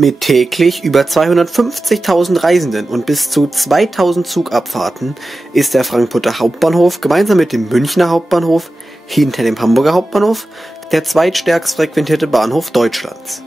Mit täglich über 250.000 Reisenden und bis zu 2000 Zugabfahrten ist der Frankfurter Hauptbahnhof gemeinsam mit dem Münchner Hauptbahnhof hinter dem Hamburger Hauptbahnhof der zweitstärkst frequentierte Bahnhof Deutschlands.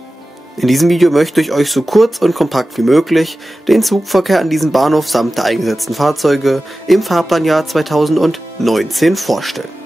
In diesem Video möchte ich euch so kurz und kompakt wie möglich den Zugverkehr an diesem Bahnhof samt der eingesetzten Fahrzeuge im Fahrplanjahr 2019 vorstellen.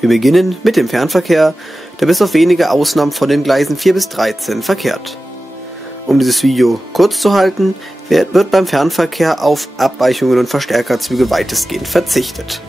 Wir beginnen mit dem Fernverkehr, der bis auf wenige Ausnahmen von den Gleisen 4 bis 13 verkehrt. Um dieses Video kurz zu halten, wird beim Fernverkehr auf Abweichungen und Verstärkerzüge weitestgehend verzichtet.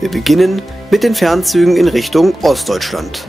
Wir beginnen mit den Fernzügen in Richtung Ostdeutschland.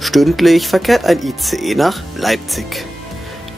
Stündlich verkehrt ein ICE nach Leipzig.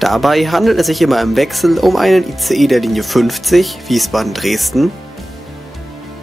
Dabei handelt es sich immer im Wechsel um einen ICE der Linie 50 Wiesbaden-Dresden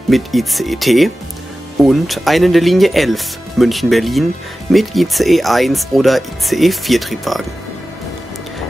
mit ICE-T und einen der Linie 11 München-Berlin mit ICE 1 oder ICE 4 Triebwagen.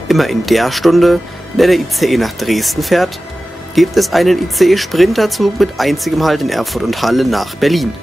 Immer in der Stunde, in der der ICE nach Dresden fährt, gibt es einen ICE Sprinterzug mit einzigem Halt in Erfurt und Halle nach Berlin.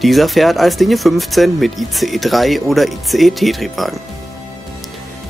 Dieser fährt als Linie 15 mit ICE 3 oder ICE T-Triebwagen.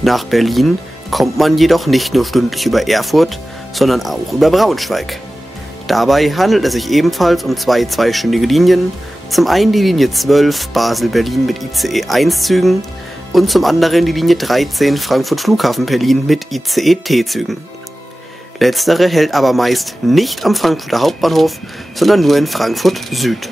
Nach Berlin kommt man jedoch nicht nur stündlich über Erfurt, sondern auch über Braunschweig. Dabei handelt es sich ebenfalls um zwei zweistündige Linien, zum einen die Linie 12 Basel-Berlin mit ICE 1 Zügen und zum anderen die Linie 13 Frankfurt Flughafen Berlin mit ICE T-Zügen. Letztere hält aber meist nicht am Frankfurter Hauptbahnhof, sondern nur in Frankfurt Süd.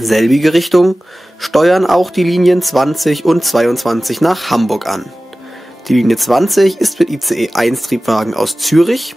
Selbige Richtung steuern auch die Linien 20 und 22 nach Hamburg an. Die Linie 20 ist mit ICE 1 Triebwagen aus Zürich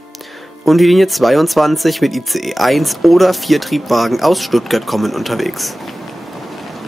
und die Linie 22 mit ICE 1 oder 4 Triebwagen aus Stuttgart kommen unterwegs.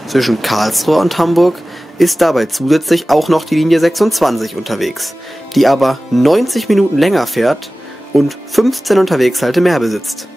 Zwischen Karlsruhe und Hamburg ist dabei zusätzlich auch noch die Linie 26 unterwegs, die aber 90 Minuten länger fährt und 15 Unterwegshalte mehr besitzt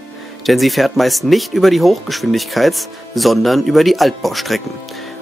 denn sie fährt meist nicht über die Hochgeschwindigkeits-, sondern über die Altbaustrecken,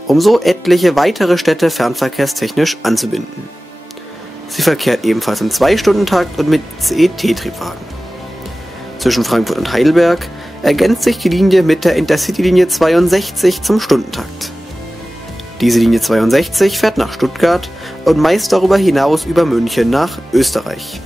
um so etliche weitere Städte fernverkehrstechnisch anzubinden. Sie verkehrt ebenfalls im 2-Stunden-Takt und mit CET-Triebwagen. Zwischen Frankfurt und Heidelberg ergänzt sich die Linie mit der Intercity-Linie 62 zum Stundentakt. Diese Linie 62 fährt nach Stuttgart und meist darüber hinaus über München nach Österreich.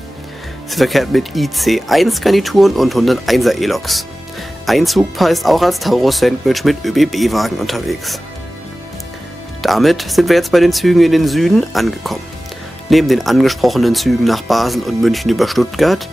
Sie verkehrt mit IC1-Garnituren und 101er E-Loks. Ein Zugpaar ist auch als Taurus-Sandwich mit ÖBB-Wagen unterwegs. Damit sind wir jetzt bei den Zügen in den Süden angekommen. Neben den angesprochenen Zügen nach Basel und München über Stuttgart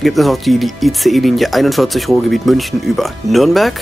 gibt es noch die ICE-Linie 41 Ruhrgebiet München über Nürnberg,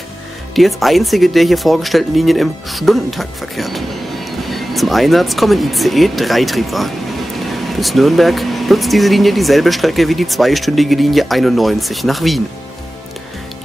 die als einzige der hier vorgestellten Linien im Stundentakt verkehrt. Zum Einsatz kommen ICE 3 Triebwagen. Bis Nürnberg nutzt diese Linie dieselbe Strecke wie die zweistündige Linie 91 nach Wien.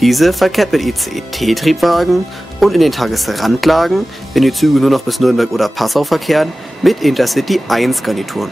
Diese verkehrt mit ICE-T-Triebwagen und in den Tagesrandlagen, wenn die Züge nur noch bis Nürnberg oder Passau verkehren, mit Intercity 1 Garnituren.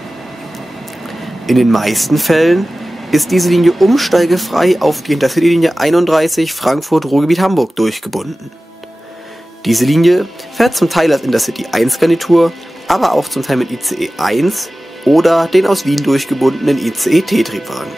In den meisten Fällen ist diese Linie umsteigefrei auf die Intercity-Linie 31 Frankfurt-Ruhrgebiet-Hamburg durchgebunden. Diese Linie fährt zum Teil als Intercity 1 Garnitur, aber auch zum Teil mit ICE 1 oder den aus Wien durchgebundenen ICE-T-Triebwagen.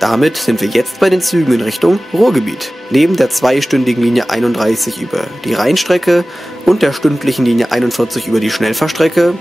Damit sind wir jetzt bei den Zügen in Richtung Ruhrgebiet. Neben der zweistündigen Linie 31 über die Rheinstrecke und der stündlichen Linie 41 über die Schnellfahrstrecke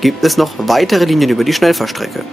gibt es noch weitere Linien über die Schnellfahrstrecke.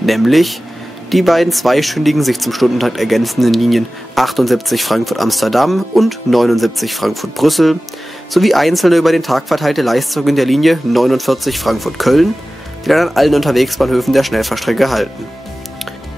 Nämlich die beiden zweistündigen sich zum Stundentakt ergänzenden Linien 78 Frankfurt-Amsterdam und 79 Frankfurt-Brüssel sowie einzelne über den Tag verteilte Leistungen der Linie 49 Frankfurt-Köln, die dann an allen Unterwegsbahnhöfen der Schnellfahrstrecke halten.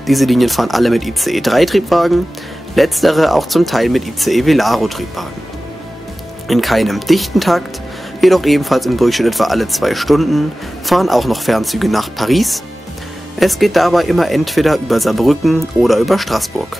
Diese Linien fahren alle mit ICE 3 Triebwagen, letztere auch zum Teil mit ICE Velaro Triebwagen. In keinem dichten Takt, jedoch ebenfalls im Durchschnitt etwa alle zwei Stunden, fahren auch noch Fernzüge nach Paris, es geht dabei immer entweder über Saarbrücken oder über Straßburg.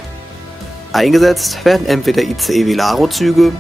Eingesetzt werden entweder ICE Velaro-Züge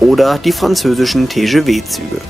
oder die französischen TGV-Züge.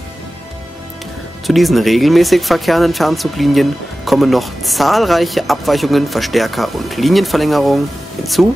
Zu diesen regelmäßig verkehrenden Fernzuglinien kommen noch zahlreiche Abweichungen, Verstärker und Linienverlängerungen hinzu,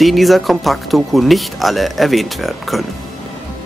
die in dieser Kompakt-Doku nicht alle erwähnt werden können.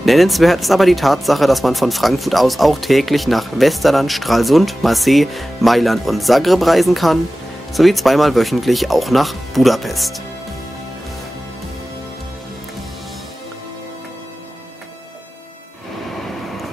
Nennenswert ist aber die Tatsache, dass man von Frankfurt aus auch täglich nach Westerland, Stralsund, Marseille, Mailand und Zagreb reisen kann, sowie zweimal wöchentlich auch nach Budapest.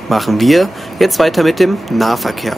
Machen wir jetzt weiter mit dem Nahverkehr,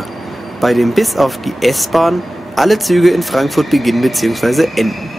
bei dem bis auf die S-Bahn alle Züge in Frankfurt beginnen bzw. enden.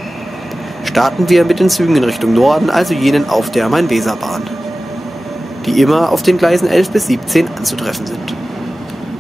Starten wir mit den Zügen in Richtung Norden, also jenen auf der Main-Weser-Bahn, die immer auf den Gleisen 11 bis 17 anzutreffen sind.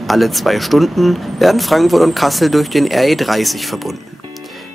Alle zwei Stunden werden Frankfurt und Kassel durch den RE 30 verbunden,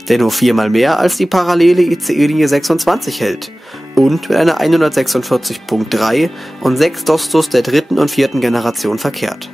der nur viermal mehr als die parallele ICE-Linie 26 hält und mit einer 146.3 und 6 Dostos der dritten und vierten Generation verkehrt.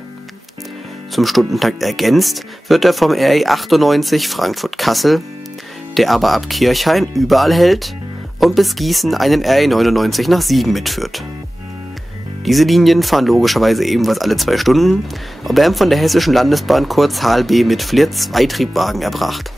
Zum Stundentakt ergänzt wird er vom RE 98 Frankfurt-Kassel, der aber ab Kirchhain überall hält und bis Gießen einen RE 99 nach Siegen mitführt. Diese Linien fahren logischerweise ebenfalls alle zwei Stunden und werden von der Hessischen Landesbahn kurz HLB mit FLIR zwei Triebwagen erbracht.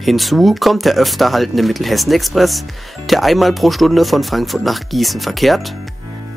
Hinzu kommt der öfter haltende Mittelhessen-Express, der einmal pro Stunde von Frankfurt nach Gießen verkehrt.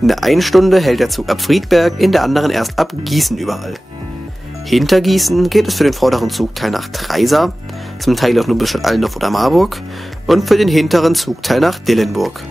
In der einen Stunde hält der Zug ab Friedberg, in der anderen erst ab Gießen überall. Hinter Gießen geht es für den vorderen Zugteil nach Treisa, zum Teil auch nur bis Allendorf oder Marburg, und für den hinteren Zugteil nach Dillenburg.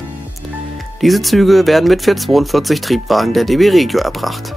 Diese Züge werden mit 442 Triebwagen der DB Regio erbracht.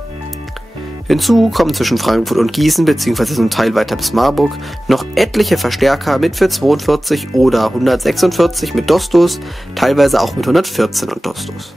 Hinzu kommen zwischen Frankfurt und Gießen bzw. zum Teil weiter bis Marburg noch etliche Verstärker mit 442 oder 146 mit Dostos, teilweise auch mit 114 und Dostos.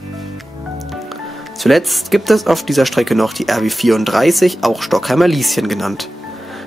Zuletzt gibt es auf dieser Strecke noch die RW 34, auch Stockheimer Lieschen genannt.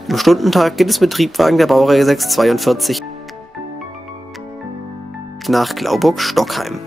Im Stundentag geht es mit Triebwagen der Baureihe 642 nach Glauburg-Stockheim.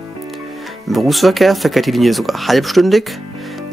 Im Berufsverkehr verkehrt die Linie sogar halbstündig.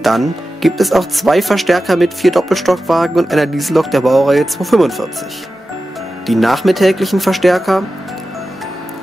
Dann gibt es auch zwei Verstärker mit vier Doppelstockwagen und einer Diesellok der Baureihe 245. Die nachmittäglichen Verstärker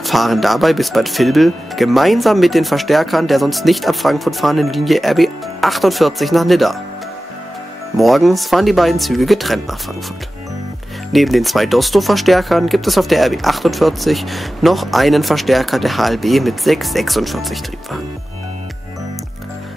fahren dabei bis Bad Vilbel gemeinsam mit den Verstärkern der sonst nicht ab Frankfurt fahrenden Linie RB 48 nach Nidda. Morgens fahren die beiden Züge getrennt nach Frankfurt. Neben den zwei Dosto-Verstärkern gibt es auf der RB 48 noch einen Verstärker der HLB mit 646 Triebwagen.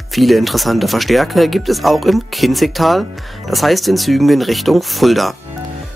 Viele interessante Verstärker gibt es auch im Kinzigtal, das heißt in Zügen in Richtung Fulda,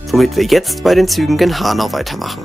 womit wir jetzt bei den Zügen gen Hanau weitermachen,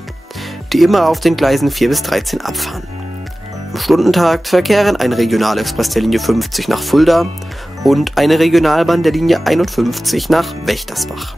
die immer auf den Gleisen 4 bis 13 abfahren. Im Stundentakt verkehren ein Regionalexpress der Linie 50 nach Fulda und eine Regionalbahn der Linie 51 nach Wächtersbach.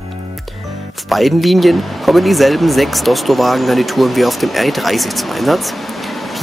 Beiden Linien kommen dieselben sechs Dosto-Wagen-Garnituren wie auf dem RE30 zum Einsatz,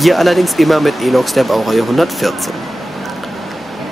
hier allerdings immer mit E-Loks der Baureihe 114.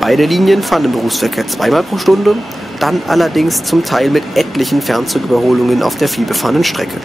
Beide Linien fahren im Berufsverkehr zweimal pro Stunde, dann allerdings zum Teil mit etlichen Fernzugüberholungen auf der vielbefahrenen Strecke.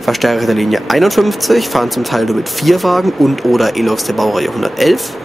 Verstärker der Linie 51 fahren zum Teil nur mit vier Wagen und oder E-Loks der Baureihe 111.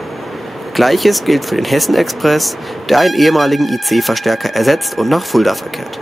Gleiches gilt für den Hessen-Express, der einen ehemaligen IC-Verstärker ersetzt und nach Fulda verkehrt.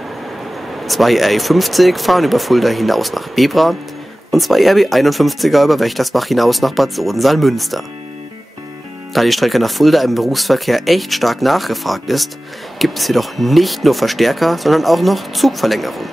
Zwei RE50 fahren über Fulda hinaus nach Bebra und zwei RB51er über Wächtersbach hinaus nach Bad Soden-Saalmünster. Da die Strecke nach Fulda im Berufsverkehr echt stark nachgefragt ist, gibt es jedoch nicht nur Verstärker, sondern auch noch Zugverlängerung.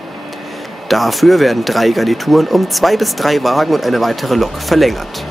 Dafür werden drei Garnituren um zwei bis drei Wagen und eine weitere Lok verlängert.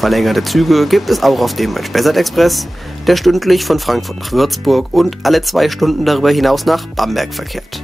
Verlängerte Züge gibt es auch auf dem Spessart Express, der stündlich von Frankfurt nach Würzburg und alle zwei Stunden darüber hinaus nach Bamberg verkehrt.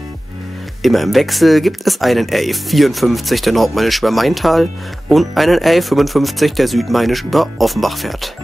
Immer im Wechsel gibt es einen RE54, der nordmainisch über Maintal und einen RE55, der südmainisch über Offenbach fährt.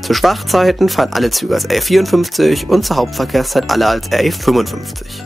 Zu Schwachzeiten fahren alle Züge als RE54 und zur Hauptverkehrszeit alle als RE55.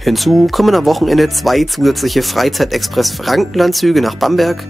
Hinzu kommen am Wochenende zwei zusätzliche Freizeitexpress-Frankenland-Züge nach Bamberg,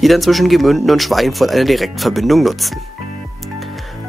die dann zwischen Gemünden und Schweinfurt eine Direktverbindung nutzen.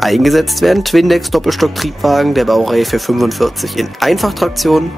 Eingesetzt werden Twindex Doppelstocktriebwagen der Baureihe für 45 in Einfachtraktion.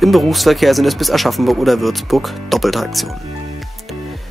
Im Berufsverkehr sind es bis Aschaffenburg oder Würzburg Doppeltraktion.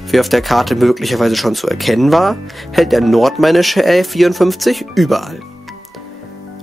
Wie auf der Karte möglicherweise schon zu erkennen war, hält der nordmännische R54 überall.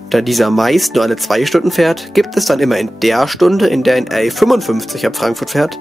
Da dieser meist nur alle zwei Stunden fährt, gibt es dann immer in der Stunde, in der ein R55 ab Frankfurt fährt,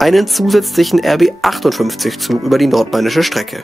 einen zusätzlichen RB58-Zug über die nordmännische Strecke.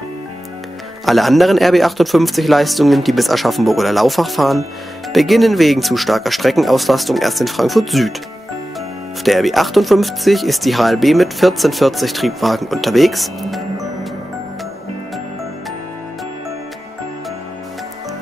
Alle anderen RB58-Leistungen, die bis Aschaffenburg oder Laufach fahren, beginnen wegen zu starker Streckenauslastung erst in Frankfurt Süd. Auf der RB58 ist die HLB mit 1440 Triebwagen unterwegs.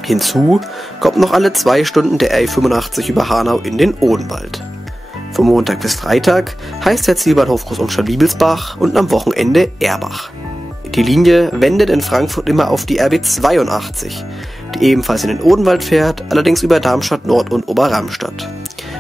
Hinzu kommt noch alle zwei Stunden der RE85 über Hanau in den Odenwald. Vom Montag bis Freitag heißt der Zielbahnhof Großumstadt Wiebelsbach und am Wochenende Erbach. Die Linie wendet in Frankfurt immer auf die RB 82, die ebenfalls in den Odenwald fährt, allerdings über Darmstadt Nord und Oberramstadt.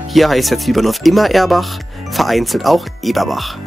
Hier heißt der Zielbahnhof immer Erbach, vereinzelt auch Eberbach.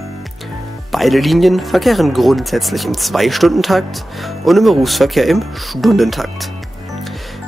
Beide Linien verkehren grundsätzlich im 2-Stunden-Takt und im Berufsverkehr im Stundentakt.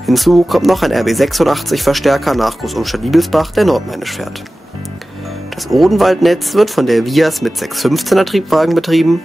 Hinzu kommt noch ein RB86 Verstärker nach Großumstadt-Liebelsbach, der nordmännisch fährt. Das Odenwaldnetz wird von der Vias mit 615er Triebwagen betrieben.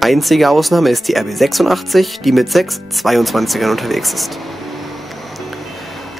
Einzige Ausnahme ist die RB86, die mit 6 22ern unterwegs ist.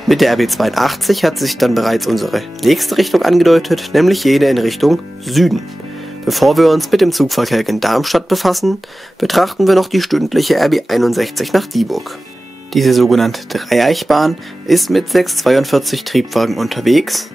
Mit der RB82 hat sich dann bereits unsere nächste Richtung angedeutet, nämlich jene in Richtung Süden. Bevor wir uns mit dem Zugverkehr in Darmstadt befassen, betrachten wir noch die stündliche RB61 nach Dieburg. Diese sogenannte Dreieichbahn ist mit 642 Triebwagen unterwegs.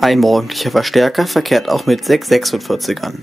Ein morgendlicher Verstärker verkehrt auch mit 646ern.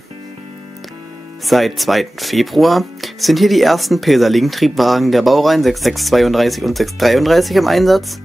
Seit 2. Februar sind hier die ersten Peserling-Triebwagen der Baureihen 6632 und 633 im Einsatz,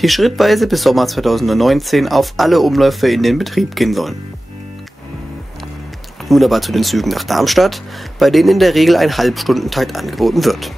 die schrittweise bis Sommer 2019 auf alle Umläufe in den Betrieb gehen sollen. Nun aber zu den Zügen nach Darmstadt, bei denen in der Regel ein Halbstundentakt angeboten wird.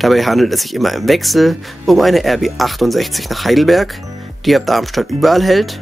Dabei handelt es sich immer im Wechsel um eine RB 68 nach Heidelberg, die ab Darmstadt überall hält,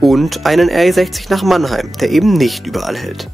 und einen RE 60 nach Mannheim, der eben nicht überall hält.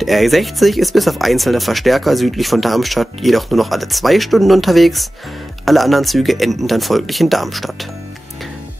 Der RE 60 ist bis auf einzelne Verstärker südlich von Darmstadt jedoch nur noch alle zwei Stunden unterwegs, alle anderen Züge enden dann folglich in Darmstadt.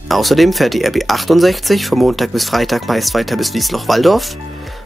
Außerdem fährt die RB 68 vom Montag bis Freitag meist weiter bis Wiesloch-Walldorf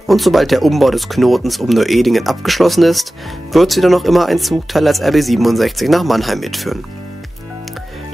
und sobald der Umbau des Knotens um Neuedingen abgeschlossen ist, wird sie dann noch immer ein Zugteil als RB67 nach Mannheim mitführen.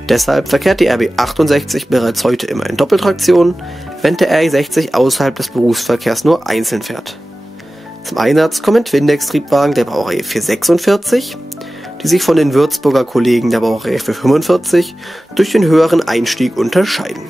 Deshalb verkehrt die RB 68 bereits heute immer in Doppeltraktion, während der RE60 außerhalb des Berufsverkehrs nur einzeln fährt. Zum Einsatz kommen Twindex-Triebwagen der Baureihe 446, die sich von den Würzburger Kollegen der Baureihe 445 durch den höheren Einstieg unterscheiden.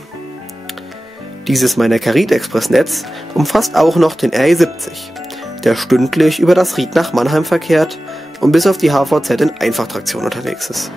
Dieses Meiner Karit Express Netz umfasst auch noch den RE70, der stündlich über das Ried nach Mannheim verkehrt und bis auf die HVZ in Einfachtraktion unterwegs ist.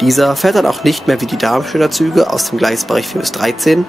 Dieser fährt dann auch nicht mehr wie die Darmstädter Züge aus dem Gleisbereich 4 bis 13,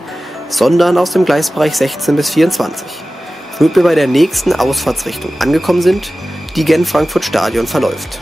sondern aus dem Gleisbereich 16 bis 24, womit wir bei der nächsten Ausfahrtsrichtung angekommen sind, die gen Frankfurt Stadion verläuft.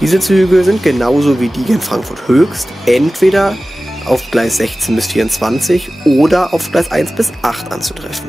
Diese Züge sind genauso wie die gen Frankfurt Höchst entweder auf Gleis 16 bis 24 oder auf Gleis 1 bis 8 anzutreffen.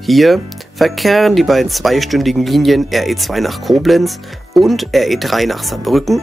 Hier verkehren die beiden zweistündigen Linien RE2 nach Koblenz und RE3 nach Saarbrücken.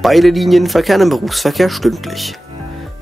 Beide Linien verkehren im Berufsverkehr stündlich.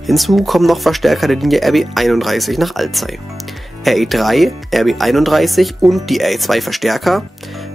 Hinzu kommen noch Verstärker der Linie RB31 nach Alzey. RE3, RB31 und die RE2 Verstärker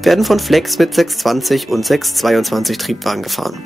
werden von Flex mit 620 und 622 Triebwagen gefahren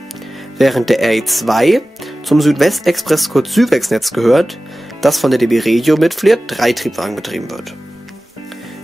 während der RE2 zum Südwestexpress Kurt Süwex Netz gehört, das von der DB Regio mit Flair 3 Triebwagen betrieben wird.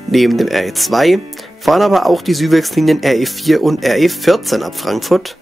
Neben dem RE2 fahren aber auch die Süwex-Linien RE4 und RE14 ab Frankfurt,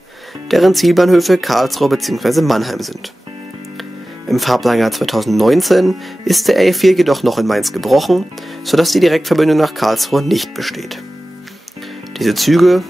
deren Zielbahnhöfe Karlsruhe bzw. Mannheim sind. Im Fahrplanjahr 2019 ist der RE4 jedoch noch in Mainz gebrochen, sodass die Direktverbindung nach Karlsruhe nicht besteht. Diese Züge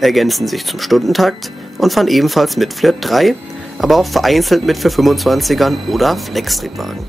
ergänzen sich zum Stundentakt und fahren ebenfalls mit Flirt 3, aber auch vereinzelt mit für 25ern oder Flextriebwagen.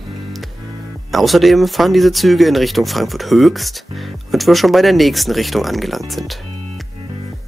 Außerdem fahren diese Züge in Richtung Frankfurt Höchst und wir schon bei der nächsten Richtung angelangt sind.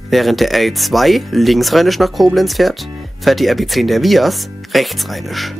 Während der RE2 linksrheinisch nach Koblenz fährt, fährt die RB10 der Vias rechtsrheinisch.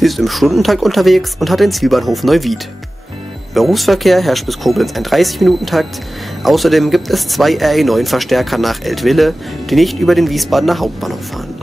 Sie ist im Stundentakt unterwegs und hat den Zielbahnhof Neuwied. Berufsverkehr herrscht bis Koblenz ein 30-Minuten-Takt. Außerdem gibt es zwei RE9-Verstärker nach Eltville, die nicht über den Wiesbadener Hauptbahnhof fahren.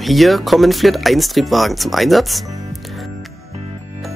Hier kommen Flirt 1-Triebwagen zum Einsatz.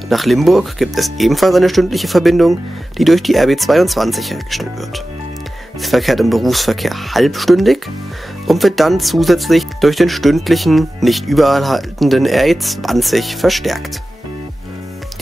Nach Limburg gibt es ebenfalls eine stündliche Verbindung, die durch die RB22 hergestellt wird. Sie verkehrt im Berufsverkehr halbstündig und wird dann zusätzlich durch den stündlichen, nicht überall haltenden RE20 verstärkt.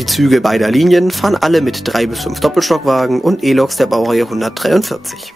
Die Züge beider Linien fahren alle mit 3 bis 5 Doppelstockwagen und E-Loks der Baureihe 143.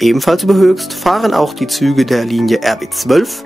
Ebenfalls über Höchst fahren auch die Züge der Linie RB12,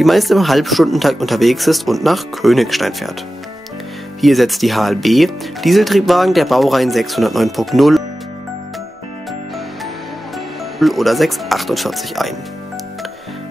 die meist im Halbstundentakt unterwegs ist und nach Königstein fährt. Hier setzt die HLB Dieseltriebwagen der Baureihen 609.0 oder 648 ein.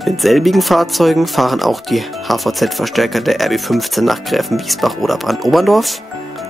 Mit selbigen Fahrzeugen fahren auch die HVZ-Verstärker der RB15 nach Gräfenwiesbach oder Brandoberndorf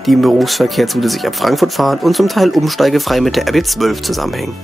die im Berufsverkehr zusätzlich ab Frankfurt fahren und zum Teil umsteigefrei mit der RB12 zusammenhängen.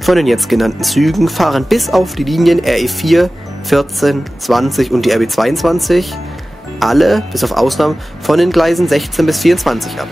Von den jetzt genannten Zügen fahren bis auf die Linien RE4, 14, 20 und die RB22 alle, bis auf Ausnahmen, von den Gleisen 16 bis 24 ab.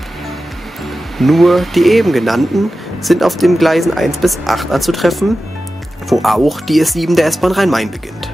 Nur die eben genannten sind auf den Gleisen 1 bis 8 anzutreffen, wo auch die S7 der S-Bahn Rhein-Main beginnt.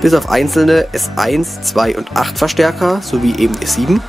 Bis auf einzelne S1, 2 und 8 Verstärker sowie eben S7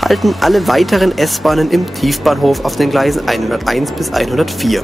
halten alle weiteren S-Bahnen im Tiefbahnhof auf den Gleisen 101 bis 104.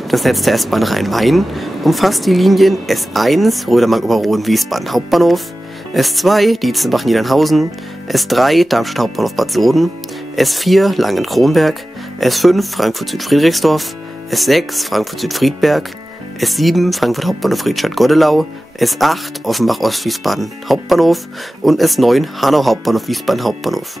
Das Netz der S-Bahn Rhein-Main umfasst die Linien S1 Rödermark-Oberroden-Wiesbaden Hauptbahnhof, S2 Dietzenbach-Niedernhausen, S3 Darmstadt Hauptbahnhof Bad Soden, S4 Langen-Kronberg, S5 Frankfurt-Süd-Friedrichsdorf, S6 Frankfurt-Süd-Friedberg, S7 Frankfurt Hauptbahnhof Friedstadt-Godelau, S8 Offenbach-Ostwiesbaden Hauptbahnhof und S9 Hanau Hauptbahnhof Wiesbaden Hauptbahnhof.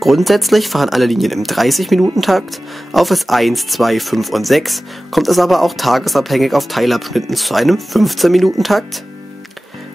Grundsätzlich fahren alle Linien im 30-Minuten-Takt, auf S1, 2, 5 und 6 kommt es aber auch tagesabhängig auf Teilabschnitten zu einem 15-Minuten-Takt.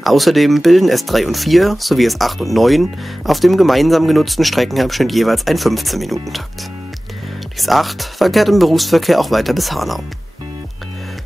Außerdem bilden S3 und 4 sowie S8 und 9 auf dem gemeinsam genutzten Streckenabschnitt jeweils einen 15-Minuten-Takt. Die S8 verkehrt im Berufsverkehr auch weiter bis Hanau.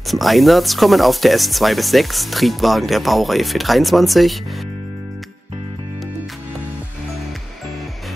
Zum Einsatz kommen auf der S2 bis 6 Triebwagen der Baureihe 423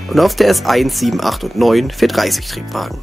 und auf der S1, 7, 8 und 9 430 Triebwagen.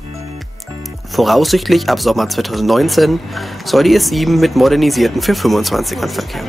Voraussichtlich ab Sommer 2019 soll die S7 mit modernisierten 425ern verkehren.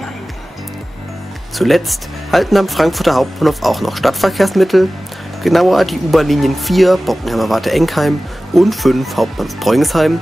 Zuletzt halten am Frankfurter Hauptbahnhof auch noch Stadtverkehrsmittel, genauer die U-Bahn-Linien 4 Bockenheimer Warte Enkheim und 5 Hauptbahnhof Bräuningsheim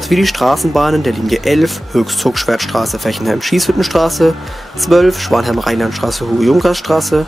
sowie die Straßenbahnen der Linie 11 Höchstzug-Schwertstraße Fechenheim Schießhüttenstraße, 12 Schwanheim-Rheinlandstraße Hugo-Junkersstraße,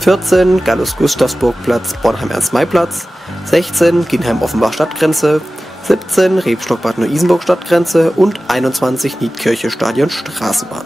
14 Gallus-Gustavsburg-Platz, Bornheim-Ernst-May-Platz, 16 Ginheim-Offenbach-Stadtgrenze, 17 Rebstock-Bad Neu-Isenburg-Stadtgrenze und 21 Niedkirche-Stadion Straßenbahn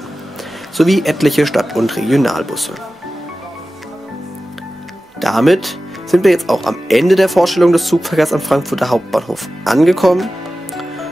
sowie etliche Stadt- und Regionalbusse. Damit sind wir jetzt auch am Ende der Vorstellung des Zugverkehrs am Frankfurter Hauptbahnhof angekommen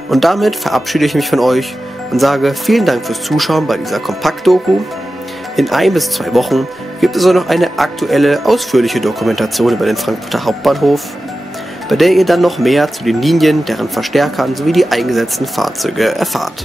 und damit verabschiede ich mich von euch und sage vielen Dank fürs Zuschauen bei dieser Kompakt-Doku. In ein bis zwei Wochen gibt es auch noch eine aktuelle, ausführliche Dokumentation über den Frankfurter Hauptbahnhof, bei der ihr dann noch mehr zu den Linien, deren Verstärkern sowie die eingesetzten Fahrzeuge erfahrt.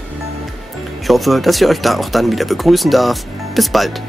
Ich hoffe, dass ich euch da auch dann wieder begrüßen darf. Bis bald.